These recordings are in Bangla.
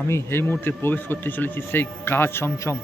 আমি এই মুহূর্তে প্রবেশ করতে চলেছি সেই গা ছমছম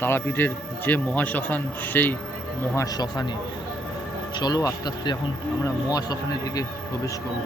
তারাপীঠের যে মহাশ্মশান, সেই মহাশ্মশানে। চলো আস্তে আস্তে এখন আমরা মহাশ্মশানের দিকে প্রবেশ করব।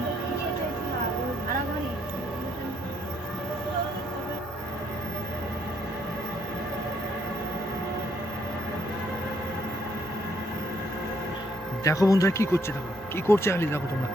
দেখো বন্ধুরা কি করছে দেখো, কি করছে খালি দেখো তোমরা।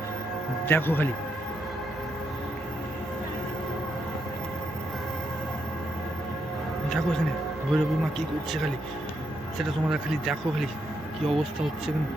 দেখো খালি। দেখো এখানে। ভৈরবী মা কি করছে খালি? সেটা তোমরা খালি দেখো খালি, কি অবস্থা হচ্ছে এখানে।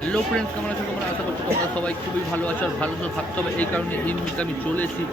হ্যালো ফ্রেন্ডস কেমন আছো? তোমরা আশা করছ তোমরা সবাই খুবই ভালো আছো আর ভালো তো থাকতে হবে। এই কারণে এই মুহূর্তে আমি চলে এসেছি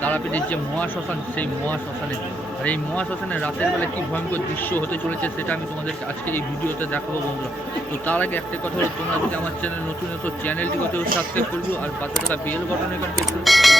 তারাপীঠের যে মহাশ্মশান, সেই মহাশ্মশানে। আর এই মহাশ্মশানে রাতের বেলা কি ভয়ঙ্কর দৃশ্য হতে চলেছে সেটা আমি তোমাদেরকে আজকে এই ভিডিওতে দেখাবো বন্ধুরা। তো তার আগে একটা কথা হলো, তোমরা যদি আমার চ্যানেল নতুন হতো চ্যানেলটি কত সাবস্ক্রাইব করব আর পাশে থাকা বেল বাটন এখানে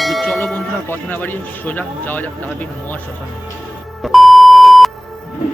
তো চলো বন্ধুরা কথা না বাড়িয়ে সোজা যাওয়া যাক তারাপীঠ মহাশ্মশানে।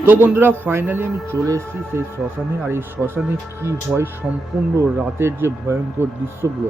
তো বন্ধুরা ফাইনালি আমি চলে এসেছি সেই শ্মশানে। আর এই শ্মশানে কি হয়, সম্পূর্ণ রাতের যে ভয়ঙ্কর দৃশ্যগুলো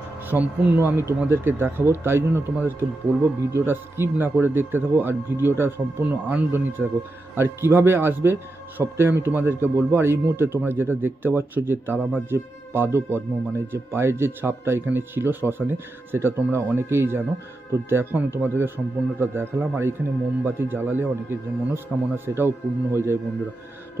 সম্পূর্ণ আমি তোমাদেরকে দেখাবো, তাই জন্য তোমাদেরকে বলব ভিডিওটা স্কিপ না করে দেখতে থাকো আর ভিডিওটা সম্পূর্ণ আনন্দ নিতে থাকো। আর কীভাবে আসবে সবটাই আমি তোমাদেরকে বলব। আর এই মুহূর্তে তোমরা যেটা দেখতে পাচ্ছ যে তার আমার যে পাদ পদ্ম মানে যে পায়ের যে ছাপটা এখানে ছিল শ্মশানে, সেটা তোমরা অনেকেই জানো। তো দেখো, আমি তোমাদেরকে সম্পূর্ণটা দেখালাম। আর এখানে মোমবাতি জ্বালালে অনেকের যে মনস্কামনা, সেটাও পূর্ণ হয়ে যায় বন্ধুরা। তো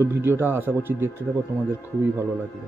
ভিডিওটা আশা করছি দেখতে থাকো, তোমাদের খুবই ভালো লাগবে।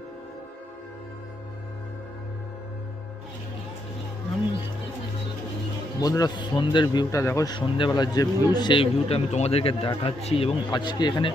বন্ধুরা সন্ধ্যের ভিউটা দেখো, সন্ধ্যেবেলার যে ভিউ সেই ভিউটা আমি তোমাদেরকে দেখাচ্ছি এবং আজকে এখানে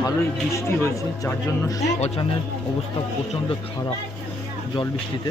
ভালোই বৃষ্টি হয়েছে, যার জন্য শ্মশানের অবস্থা প্রচণ্ড খারাপ জল বৃষ্টিতে।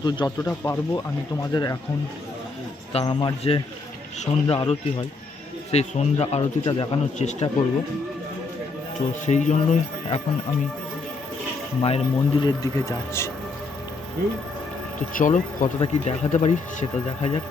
তো যতটা পারব আমি তোমাদের এখন তা আমার যে সন্ধ্যা আরতি হয়, সেই সন্ধ্যা আরতিটা দেখানোর চেষ্টা করব। তো সেই জন্যই এখন আমি মায়ের মন্দিরের দিকে যাচ্ছি। তো চলো কতটা কি দেখাতে পারি সেটা দেখা যাক।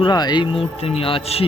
বন্ধুরা, এই মুহূর্তে আমি আছি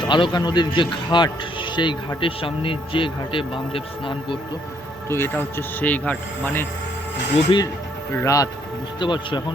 দ্বারকা নদীর যে ঘাট, সেই ঘাটের সামনে যে ঘাটে বামদেব স্নান করতো। তো এটা হচ্ছে সেই ঘাট মানে গভীর রাত, বুঝতে পারছ? এখন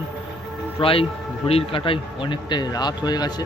প্রায় ঘড়ির কাটায় অনেকটাই রাত হয়ে গেছে।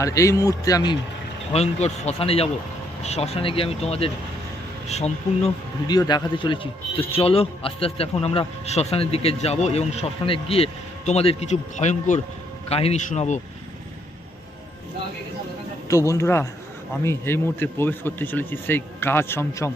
আর এই মুহূর্তে আমি ভয়ঙ্কর শ্মশানে যাব। শ্মশানে গিয়ে আমি তোমাদের সম্পূর্ণ ভিডিও দেখাতে চলেছি। তো চলো, আস্তে আস্তে এখন আমরা শ্মশানের দিকে যাব এবং শ্মশানে গিয়ে তোমাদের কিছু ভয়ঙ্কর কাহিনী শোনাবো। তো বন্ধুরা, আমি এই মুহূর্তে প্রবেশ করতে চলেছি সেই গা ছমছম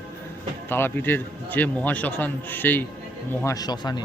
তারাপীঠের যে মহাশ্মশান, সেই মহাশ্মশানে।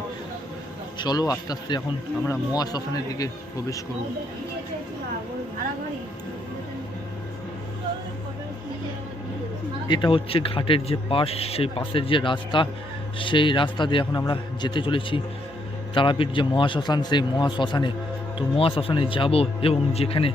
চলো, আস্তে আস্তে এখন আমরা মহাশ্মশানের দিকে প্রবেশ করব। এটা হচ্ছে ঘাটের যে পাশ, সেই পাশের যে রাস্তা, সেই রাস্তা দিয়ে এখন আমরা যেতে চলেছি তারাপীঠ যে মহাশ্মশান, সেই মহাশ্মশানে। তো মহাশ্মশানে যাব এবং যেখানে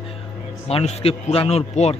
মানুষকে পুরানোর পর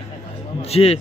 যে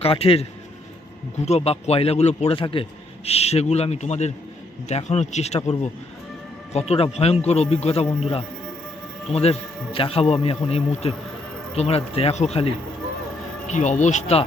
কাঠের গুঁড়ো বা কয়লাগুলো পড়ে থাকে, সেগুলো আমি তোমাদের দেখানোর চেষ্টা করব। কতটা ভয়ঙ্কর অভিজ্ঞতা বন্ধুরা। তোমাদের দেখাবো আমি এখন এই মুহূর্তে। তোমরা দেখো খালি কি অবস্থা।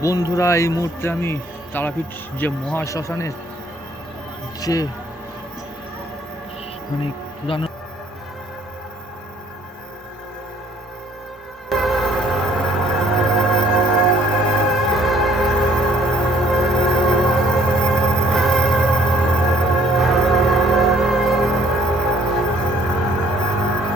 বন্ধুরা, এই মুহূর্তে আমি তারাপীঠ যে মহাশ্মশানের যে মানে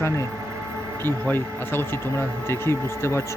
শ্মশানে কি হয়? আশা করছি তোমরা দেখেই বুঝতে পারছ।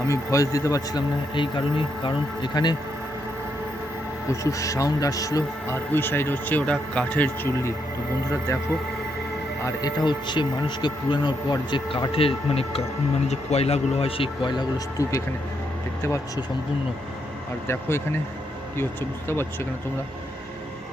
আমি ভয়েস দিতে পারছিলাম না এই কারণেই, কারণ এখানে প্রচুর সাউন্ড আসলো, আর ওই সাইড হচ্ছে ওটা কাঠের চুল্লি। তো বন্ধুরা দেখো, আর এটা হচ্ছে মানুষকে পুরানোর পর যে কাঠের মানে মানে যে কয়লাগুলো হয়, সেই কয়লাগুলো স্তূপ এখানে দেখতে পাচ্ছ সম্পূর্ণ। আর দেখো এখানে কি হচ্ছে, বুঝতে পারছ এখানে তোমরা?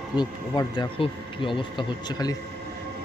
পুরো আবার দেখো কি অবস্থা হচ্ছে খালি।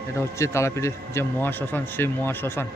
এটা হচ্ছে তারাপীঠের যে মহাশ্মশান সেই মহাশ্মশান।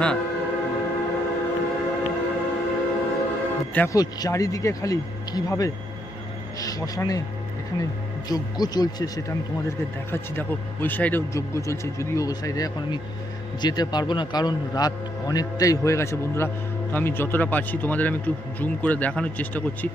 হ্যাঁ। দেখো চারিদিকে খালি কীভাবে শ্মশানে এখানে যজ্ঞ চলছে সেটা আমি তোমাদেরকে দেখাচ্ছি। দেখো, ওই সাইডেও যজ্ঞ চলছে, যদিও ওই সাইডে এখন আমি যেতে পারব না, কারণ রাত অনেকটাই হয়ে গেছে বন্ধুরা। তো আমি যতটা পারছি, তোমাদের আমি একটু জুম করে দেখানোর চেষ্টা করছি।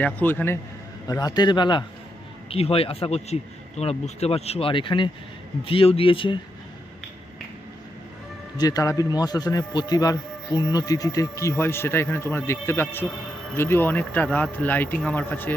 দেখো এখানে রাতের বেলা কি হয় আশা করছি তোমরা বুঝতে পারছ। আর এখানে দিয়েও দিয়েছে যে তারাপীঠ মহাশ্মশানে প্রতিবার পুণ্যতিথিতে কি হয় সেটা এখানে তোমরা দেখতে পাচ্ছ। যদিও অনেকটা রাত লাইটিং আমার কাছে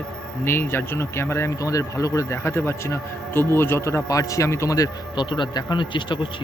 নেই যার জন্য ক্যামেরায় আমি তোমাদের ভালো করে দেখাতে পারছি না। তবুও যতটা পারছি আমি তোমাদের ততটা দেখানোর চেষ্টা করছি।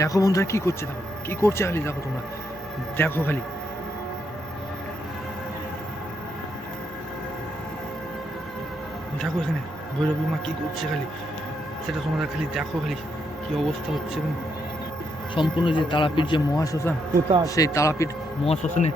দেখো বন্ধুরা কি করছে দেখো কি করছে খালি দেখো তোমরা। দেখো খালি। দেখো এখানে ভৈরবী মা কি করছে খালি? সেটা তোমরা খালি দেখো খালি কি অবস্থা হচ্ছে এখানে। সম্পূর্ণ যে তারাপীঠ যে মহাশ্মশান সেই তারাপীঠ মহাশ্মশানে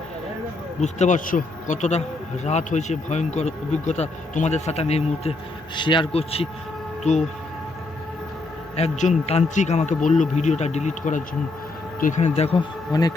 বুঝতে পারছ? কতটা রাত হয়েছে, ভয়ঙ্কর অভিজ্ঞতা তোমাদের সাথে আমি এই মুহূর্তে শেয়ার করছি। তো একজন তান্ত্রিক আমাকে বলল ভিডিওটা ডিলিট করার জন্য। তো এখানে দেখো অনেক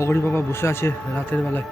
অগরি বাবা বসে আছে রাতের বেলায়।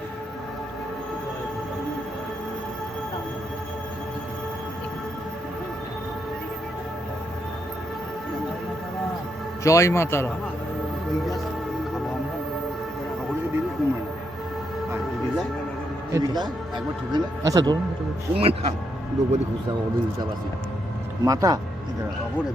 জয় মা তারা। একবার ঠুকে না আচ্ছা ধরুন কমে না দ্রৌপদী মাথা অপরে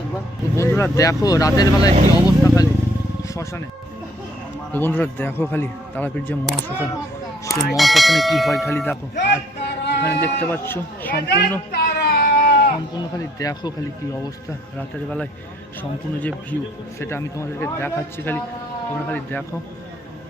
একবার। তো বন্ধুরা দেখো রাতের বেলায় কি অবস্থা খালি। শ্মশানে। তো বন্ধুরা দেখো খালি তারাপীঠ যে মহাশ্মশান। সেই মহাশ্মশানে কি হয় খালি দেখো। আর এখানে দেখতে পাচ্ছ সম্পূর্ণ সম্পূর্ণ খালি দেখো খালি কি অবস্থা রাতের বেলায়। সম্পূর্ণ যে ভিউ সেটা আমি তোমাদেরকে দেখাচ্ছি খালি। তোমরা খালি দেখো।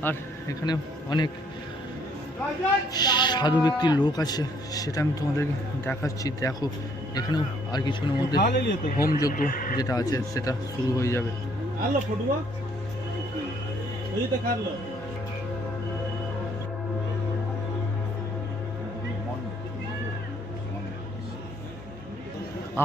আর এখানে অনেক সাধু ব্যক্তির লোক আছে সেটা আমি তোমাদেরকে দেখাচ্ছি। দেখো এখানেও আর কিছুক্ষণের মধ্যে হোম যজ্ঞ যেটা আছে সেটা শুরু হয়ে যাবে।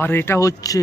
আর এটা হচ্ছে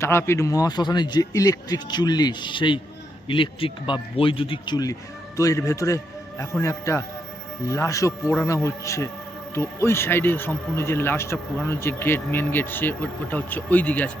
তারাপীঠ মহাশ্মশানের যে ইলেকট্রিক চুল্লি সেই ইলেকট্রিক বা বৈদ্যুতিক চুল্লি। তো এর ভেতরে এখন একটা লাশও পোড়ানো হচ্ছে। তো ওই সাইডে সম্পূর্ণ যে লাশটা পোড়ানোর যে গেট মেন গেট সে ওটা হচ্ছে ওই দিকে আছে।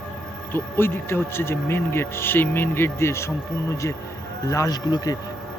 তো ওই দিকটা হচ্ছে যে মেন গেট সেই মেন গেট দিয়ে সম্পূর্ণ যে লাশগুলোকে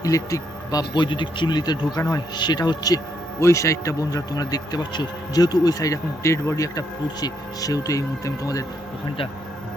ইলেকট্রিক বা বৈদ্যুতিক চুল্লিতে ঢোকানো হয়, সেটা হচ্ছে ওই সাইডটা বন্ধুরা তোমরা দেখতে পাচ্ছ। যেহেতু ওই সাইডে এখন ডেড বডি একটা পড়ছে, সেহেতু এই মুহূর্তে আমি তোমাদের ওখানটা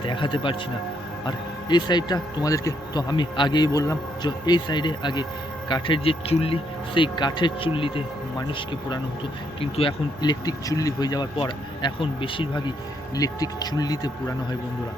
দেখাতে পারছি না। আর এই সাইডটা তোমাদেরকে, তো আমি আগেই বললাম যে এই সাইডে আগে কাঠের যে চুল্লি, সেই কাঠের চুল্লিতে মানুষকে পোড়ানো হতো। কিন্তু এখন ইলেকট্রিক চুল্লি হয়ে যাওয়ার পর এখন বেশিরভাগই ইলেকট্রিক চুল্লিতে পোড়ানো হয় বন্ধুরা।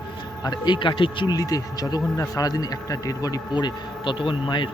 আর এই কাঠের চুল্লিতে যতক্ষণ না সারাদিন একটা ডেড বডি পড়ে, ততক্ষণ মায়ের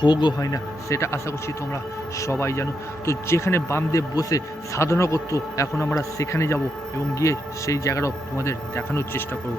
ভোগও হয় না। সেটা আশা করছি তোমরা সবাই জানো। তো যেখানে বামদেব বসে সাধনা করতো, এখন আমরা সেখানে যাব এবং গিয়ে সেই জায়গাটাও তোমাদের দেখানোর চেষ্টা করব।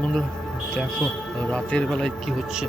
বন্ধুরা, দেখো রাতের বেলায় কি হচ্ছে।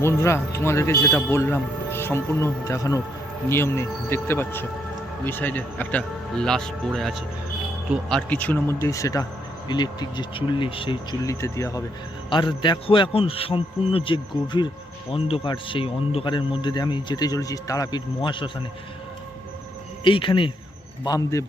বন্ধুরা, তোমাদেরকে যেটা বললাম, সম্পূর্ণ দেখানোর নিয়ম নেই। দেখতে পাচ্ছ, ওই সাইডে একটা লাশ পড়ে আছে। তো আর কিছুক্ষণের মধ্যেই সেটা ইলেকট্রিক যে চুল্লি, সেই চুল্লিতে দেওয়া হবে। আর দেখো এখন সম্পূর্ণ যে গভীর অন্ধকার, সেই অন্ধকারের মধ্যে দিয়ে আমি যেতে চলেছি তারাপীঠ মহাশ্মশানে। এইখানে বামদেব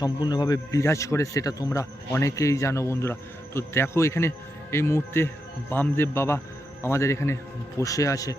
সম্পূর্ণভাবে বিরাজ করে, সেটা তোমরা অনেকেই জানো বন্ধুরা। তো দেখো এখানে এই মুহূর্তে বামদেব বাবা আমাদের এখানে বসে আছে,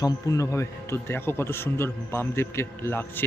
সম্পূর্ণভাবে। তো দেখো কত সুন্দর বামদেবকে লাগছে।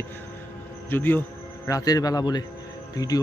যদিও রাতের বেলা বলে ভিডিও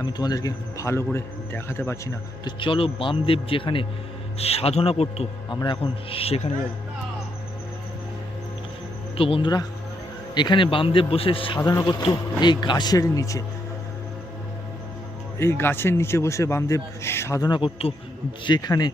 আমি তোমাদেরকে ভালো করে দেখাতে পারছি না। তো চলো বামদেব যেখানে সাধনা করতো, আমরা এখন সেখানে যাব। তো বন্ধুরা, এখানে বামদেব বসে সাধনা করতো এই গাছের নিচে। এই গাছের নিচে বসে বামদেব সাধনা করত, যেখানে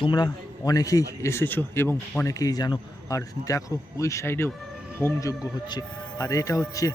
তোমরা অনেকেই এসেছ এবং অনেকেই জানো, আর দেখো ওই সাইডেও হোমযজ্ঞ হচ্ছে। আর এটা হচ্ছে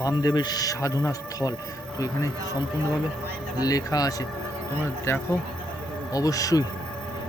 বামদেবের সাধনা স্থল। তো এখানে সম্পূর্ণভাবে লেখা আছে। তোমরা দেখো, অবশ্যই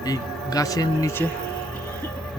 এই গাছের নিচে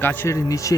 গাছের নিচে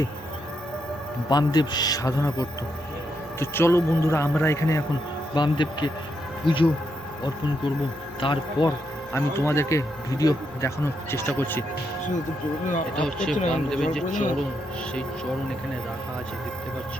বামদেব সাধনা করত। তো চলো বন্ধুরা, আমরা এখানে এখন বামদেবকে পুজো অর্পণ করব। তারপর আমি তোমাদেরকে ভিডিও দেখানোর চেষ্টা করছি। এটা হচ্ছে বামদেবের যে চরণ, সেই চরণ এখানে রাখা আছে, দেখতে পাচ্ছ?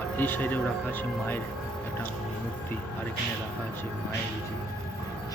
আর এই সাইডেও রাখা আছে মায়ের একটা মূর্তি, আর এখানে রাখা আছে মায়ের যে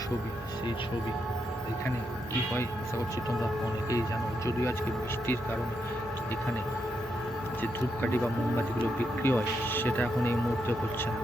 ছবি, সেই ছবি। এখানে কি হয়, আশা করছি তোমরা অনেকেই জানো, যদিও আজকে বৃষ্টির কারণে এখানে যে ধূপকাঠি বা মোমবাতিগুলো বিক্রি হয়, সেটা এখন এই মুহূর্তে হচ্ছে না।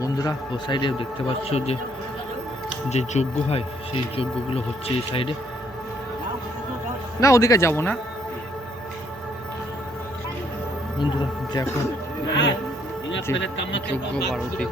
বন্ধুরা, ও সাইডে দেখতে পাচ্ছ যে যে যজ্ঞ হয় সেই যজ্ঞগুলো হচ্ছে এই সাইডে না ওদিকে যাব না। বন্ধুরা দেখো এখানে যজ্ঞ বারোতে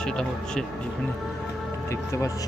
সেটা হচ্ছে যেখানে দেখতে পাচ্ছ।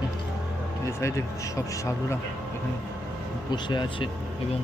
এই সাইডে সব সাধুরা এখানে বসে আছে এবং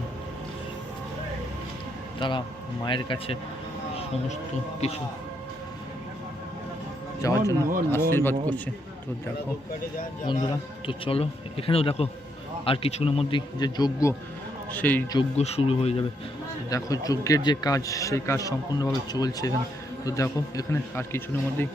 তারা মায়ের কাছে সমস্ত কিছু যাওয়ার জন্য আশীর্বাদ করছে। তো দেখো, বন্ধুরা, তো চলো, এখানেও দেখো, আর কিছুক্ষণের মধ্যেই যে যজ্ঞ, সেই যজ্ঞ শুরু হয়ে যাবে। দেখো, যজ্ঞের যে কাজ, সেই কাজ সম্পূর্ণভাবে চলছে এখানে। তো দেখো, এখানে আর কিছুক্ষণের মধ্যেই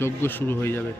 যজ্ঞ শুরু হয়ে যাবে।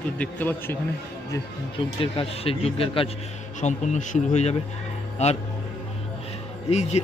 তো দেখতে পাচ্ছ এখানে যে যজ্ঞের কাজ, সেই যজ্ঞের কাজ সম্পূর্ণ শুরু হয়ে যাবে। আর এই যে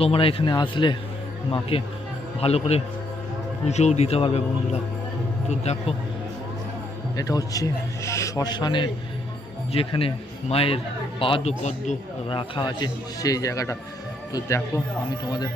তোমরা এখানে আসলে মাকে ভালো করে পুজোও দিতে পারবে বন্ধুরা। তো দেখো, এটা হচ্ছে শ্মশানের যেখানে মায়ের পাদ পদ্ম রাখা আছে, সেই জায়গাটা। তো দেখো, আমি তোমাদের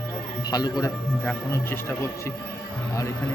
ভালো করে দেখানোর চেষ্টা করছি। আর এখানে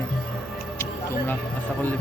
তোমরা আশা করলে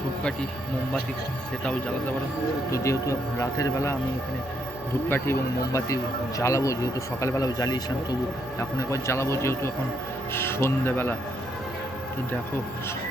ধূপকাঠি, মোমবাতি সেটাও জ্বালাতে পারো। তো যেহেতু রাতের বেলা আমি এখানে ধূপকাঠি এবং মোমবাতি জ্বালাবো, যেহেতু সকালবেলাও জ্বালিয়েছিলাম, তবু এখন একবার জ্বালাবো, যেহেতু এখন সন্ধেবেলা। তো দেখো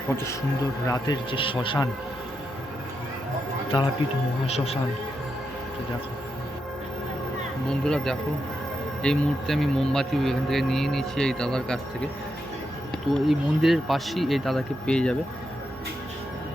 কত সুন্দর রাতের যে শ্মশান, তারাপীঠ মহাশ্মশান। তো দেখো, বন্ধুরা দেখো, এই মুহূর্তে আমি মোমবাতিও এখান থেকে নিয়ে নিয়েছি এই দাদার কাছ থেকে। তো এই মন্দিরের পাশেই এই দাদাকে পেয়ে যাবে।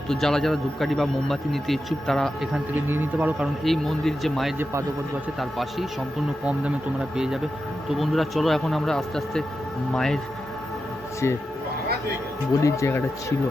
তো যারা যারা ধূপকাঠি বা মোমবাতি নিতে ইচ্ছুক, তারা এখান থেকে নিয়ে নিতে পারো। কারণ এই মন্দির যে মায়ের যে পাদপদ্ম আছে, তার পাশেই সম্পূর্ণ কম দামে তোমরা পেয়ে যাবে। তো বন্ধুরা, চলো এখন আমরা আস্তে আস্তে মায়ের যে বলির জায়গাটা ছিল,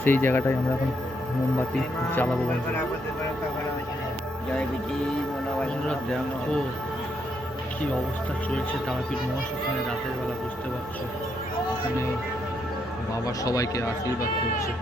সেই জায়গাটায় আমরা এখন মোমবাতি জ্বালাবো দেখো কি অবস্থা চলছে তারাপীঠ মহাশ্মশানে, রাতের বেলা বুঝতে পারছ। এখানে বাবা সবাইকে আশীর্বাদ করছে।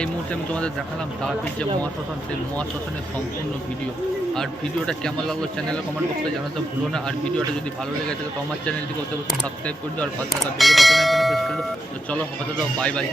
এই মুহূর্তে আমি তোমাদের দেখালাম তারাপীঠ যে মহাশ্মশান, সেই মহাশ্মশানের সম্পূর্ণ ভিডিও। আর ভিডিওটা কেমন লাগল চ্যানেলে কমেন্ট বক্সে জানাতে ভুলো না। আর ভিডিওটা যদি ভালো লেগে থাকে, তো আমার চ্যানেলটিকে অবশ্যই সাবস্ক্রাইব করে দিও আর পাশে থাকা বেল প্রেস করে দিও। তো চলো হবে তো বাই বাই